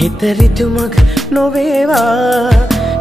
හිතරිතුමක් නොවේවා.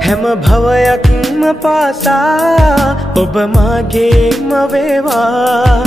හැම භවයක්ම පාසා ඔබ මාගේම වේවා.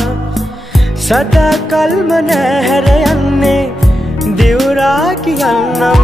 සදාකල්ම නැහැර යන්නේ දිවුරා කියන්නම්.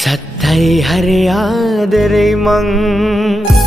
සත්තයි හරි ආදරෙයි මං.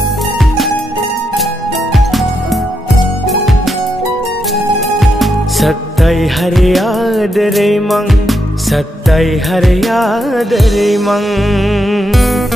य हरि यादरे मङ्ग सत्य हरियादरे मङ्ग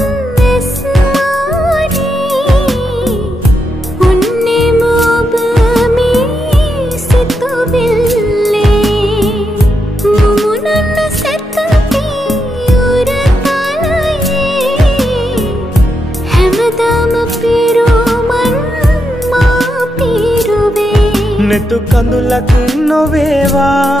පිරුවේ නැතු කඳුලක් නොවේවා.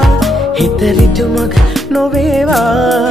හිතරිතුමක් නොවේවා.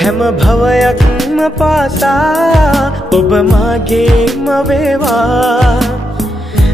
හැම භවයක්ම පාසා ඔබ මාගේම වේවා.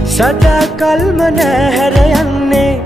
සදාකල්ම නැහැර යන්නේ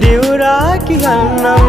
දිවුරා කියන්නම්.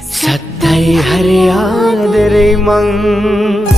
සත්තයි හරි ආදරෙයි මං.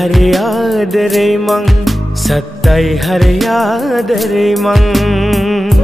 සත්තයි හරි ආදරෙයි මං සත්තයි හරි ආදරෙයි මං.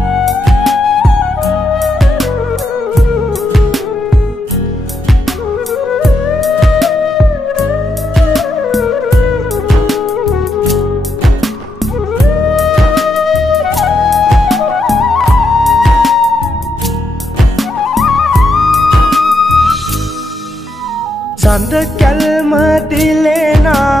සඳ කැල්ම දිලෙනා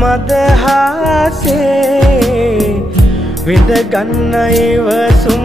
මදහාසේ විඳගන්න ඉවසුම්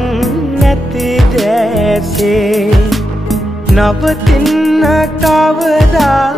නැති දැසේ. නවතින්න කවදා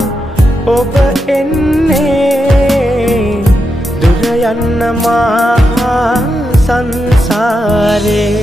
ඔබ එන්නේ? දුර යන්න මහා සංසාරේ.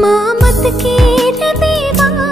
මා මතකේ රැවේවා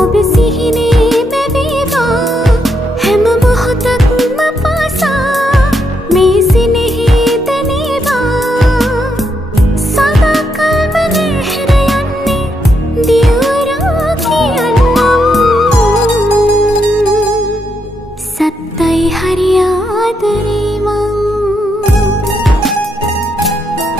ඔබ සිහිනේ.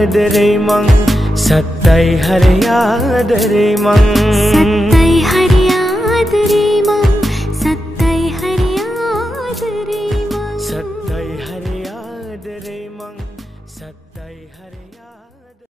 ආදරෙයි මං සත්තයි හරි ආදරෙයි මං.